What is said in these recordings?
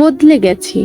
বদলে গেছি,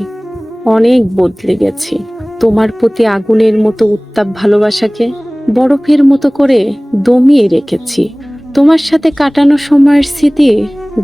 অনেক বদলে গেছি। তোমার প্রতি আগুনের মতো উত্তাপ ভালোবাসাকে বরফের মতো করে দমিয়ে রেখেছি। তোমার সাথে কাটানো সময়ের স্মৃতি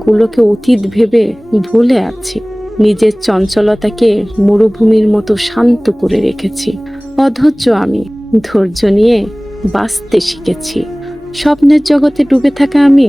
গুলোকে অতীত ভেবে ভুলে আছি। নিজের চঞ্চলতাকে মরুভূমির মতো শান্ত করে রেখেছি। অধৈর্য আমি, ধৈর্য নিয়ে বাঁচতে শিখেছি। স্বপ্নের জগতে ডুবে থাকা আমি,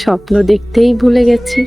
স্বপ্ন দেখতেই ভুলে গেছি,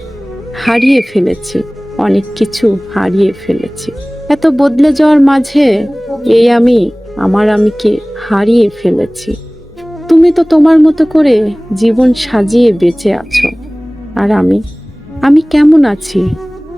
হারিয়ে ফেলেছি। অনেক কিছু হারিয়ে ফেলেছি। এত বদলে যাওয়ার মাঝে এই আমি, আমার আমিকে হারিয়ে ফেলেছি। তুমি তো তোমার মতো করে জীবন সাজিয়ে বেঁচে আছো। আর আমি আমি কেমন আছি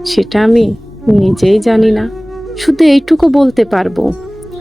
সেটা আমি নিজেই জানি না। শুধু এইটুকু বলতে পারব,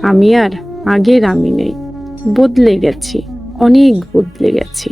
আমি আর আগের আমি নেই। বদলে গেছি, অনেক বদলে গেছি।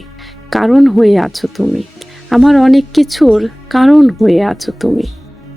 কারণ হয়ে আছো তুমি। আমার অনেক কিছুর কারণ হয়ে আছো তুমি।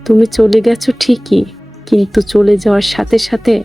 তুমি চলে গেছো ঠিকই, কিন্তু চলে যাওয়ার সাথে সাথে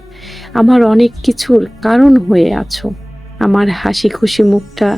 আমার অনেক কিছুর কারণ হয়ে আছো। আমার হাসি খুশি মুখটা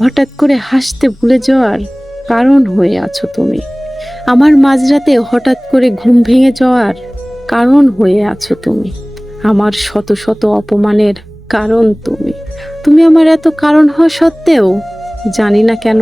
হঠাৎ করে হাসতে ভুলে যাওয়ার কারণ হয়ে আছো তুমি। আমার মাঝরাতে হঠাৎ করে ঘুম ভেঙে যাওয়ার কারণ হয়ে আছো তুমি। আমার শত শত অপমানের কারণ তুমি। তুমি আমার এত কারণ হওয়া সত্ত্বেও জানি না কেন,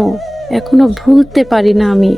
এখনও ভুলতে পারি না আমি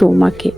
তোমাকে।